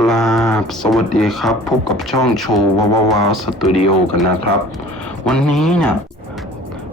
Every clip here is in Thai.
กราบ สวัสดีครับ พบกับช่องโชว์ว้าวว้าวสตูดิโอกันนะครับ วันนี้เนี่ย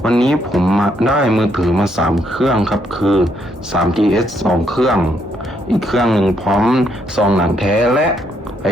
วันนี้ผมมาได้มือถือมาสามเครื่องครับ คือ 3GS 2 เครื่อง อีกเครื่องหนึ่งพร้อมซองหนังแท้และ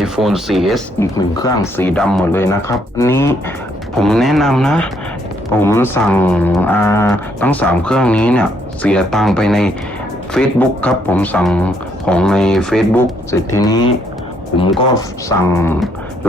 iPhone 4S อีกหนึ่งเครื่องสีดำหมดเลยนะครับวันนี้ผมแนะนำนะ ผมสั่งอาทั้งสามเครื่องนี้เนี่ย เสียตังไปใน Facebook ครับ ผมสั่งของใน Facebook เสร็จทีนี้ ผมก็สั่ง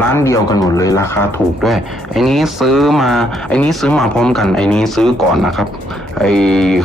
ร้านเดียวกันหมดเลยราคาถูกด้วยไอ้นี้ซื้อมาไอ้นี้ซื้อมาพร้อมกันไอ้นี้ซื้อก่อนนะครับไอ้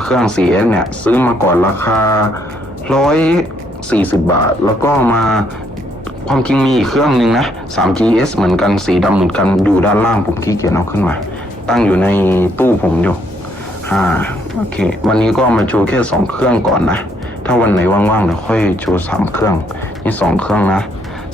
เครื่อง 4S เนี่ยซื้อมาก่อนราคา 140 บาท แล้วก็มาความจริงมีอีกเครื่องหนึ่งนะ 3GS เหมือนกันสีดำเหมือนกันอยู่ด้านล่างผมขี้เกียจเอาขึ้นมา ตั้งอยู่ในตู้ผมอยู่อ่าโอเค วันนี้ก็มาโชว์แค่สองเครื่องก่อนนะ ถ้าวันไหนว่างๆเดี๋ยวค่อยโชว์สามเครื่อง นี่สองเครื่องนะ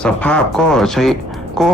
สภาพก็ใช้ก็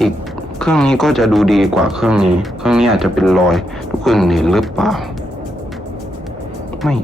อีกเครื่องนี้ก็จะดูดีกว่าเครื่องนี้ เครื่องนี้อาจจะเป็นรอย ทุกคนเห็นหรือเปล่า ไม่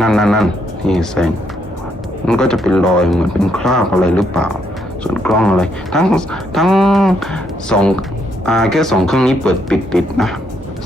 นั่นนั่นนั่นนี่แสงมันก็จะเป็นรอยเหมือนเป็นคราบอะไรหรือเปล่า ส่วนกล้องอะไร ทั้งทั้งสองอ่าแค่สองเครื่องนี้เปิดปิดติดนะ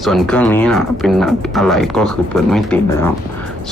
ส่วนเครื่องนี้นะเป็นอะไรก็คือเปิดไม่ติดแล้ว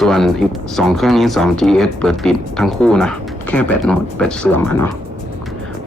ส่วนอีกสองเครื่องนี้ 3GS เปิดติดทั้งคู่นะ แค่แบตหมดแบตเสื่อมอะเนาะ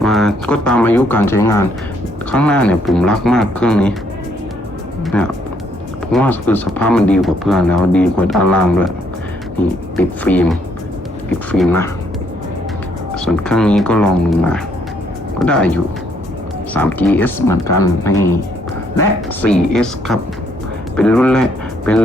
มาก็ตามอายุการใช้งาน ข้างหน้าเนี่ยผมรักมากเครื่องนี้ เนี่ยผมว่าคือสภาพมันดีกว่าเพื่อนแล้วดีกว่าด้านล่างด้วยนี่ติดฟิล์มติดฟิล์มนะส่วนเครื่องนี้ก็ลองดูมาก็ได้อยู่ 3GS เหมือนกันนี่และ 4S ครับ เป็นรุ่นแรกเป็น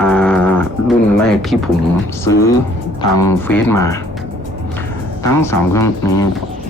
อ่ารุ่นแรกที่ผมซื้อทางเฟซมา ทั้งสามเครื่องนี้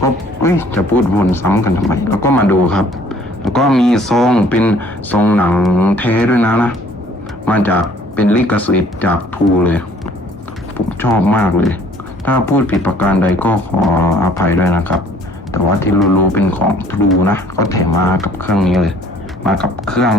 ก็เอ้ยจะพูดวนซ้ำกันทำไม แล้วก็มาดูครับ แล้วก็มีซองเป็นซองหนังแท้ด้วยนะนะ มาจากเป็นลิขสิทธิ์จากทูเลย ผมชอบมากเลย ถ้าพูดผิดประการใดก็ขออภัยด้วยนะครับ แต่ว่าที่รู้ๆเป็นของทรูนะ ก็แถมมากับเครื่องนี้เลย มากับเครื่อง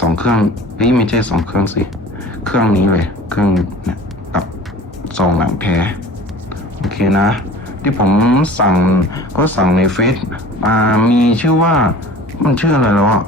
สองเครื่องเฮ้ยไม่ใช่สองเครื่องสิ เครื่องนี้เลย เครื่องเนี่ยกับซองหนังแท้ โอเคนะ ที่ผมสั่งก็สั่งในเฟซอ่ามีชื่อว่ามันชื่ออะไรแล้วอะ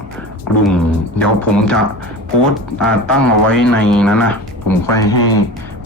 กลุ่มเดี๋ยวผมจะโพสต์ตั้งเอาไว้ในนั้นนะผมค่อยให้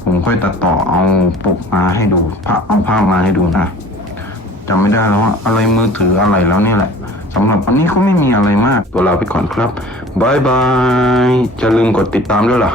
ผมค่อยตัดต่อเอาปกมาให้ดูภาพเอาภาพมาให้ดูนะจำไม่ได้แล้วว่าอะไรมือถืออะไรแล้วนี่แหละสำหรับวันนี้ก็ไม่มีอะไรมากตัวลาไปก่อนครับบายบายจะลืมกดติดตามด้วยล่ะ